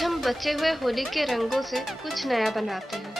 बचे हुए होली के रंगों से कुछ नया बनाते हैं।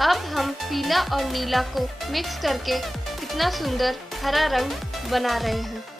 अब हम पीला और नीला को मिक्स करके कितना सुंदर हरा रंग बना रहे हैं।